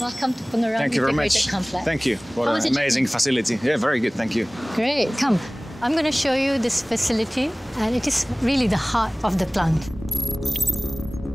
welcome to Pengerang Thank you very much. Complex. Thank you. What How an was it? amazing facility. Yeah, very good. Thank you. Great, come. I'm going to show you this facility, and it is really the heart of the plant.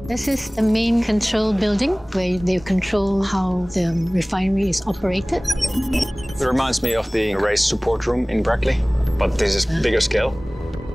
This is the main control building where they control how the refinery is operated. It reminds me of the race support room in Brackley, but this is bigger scale.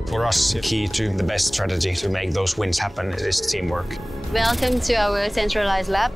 For us, key to the best strategy to make those wins happen is teamwork. Welcome to our centralized lab.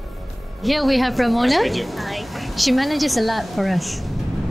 Here we have Ramona. Nice to meet you. Hi. She manages a lab for us.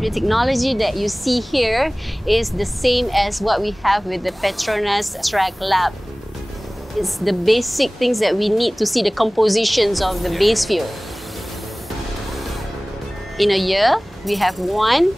The technology that you see here is the same as what we have with the Petronas Track Lab. It's the basic things that we need to see the compositions of the base fuel. In a year, we have 1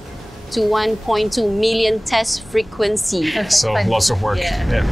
to 1.2 million test frequency. So lots of work. Yeah.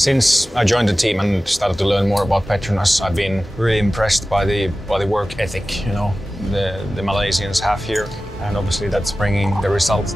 Since I joined the team and started to learn more about Petronas, I've been really impressed by the by the work ethic, you know, the, the Malaysians have here, and obviously that's bringing the results.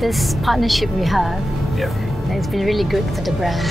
This partnership we have Yeah. it's been really good for the brand.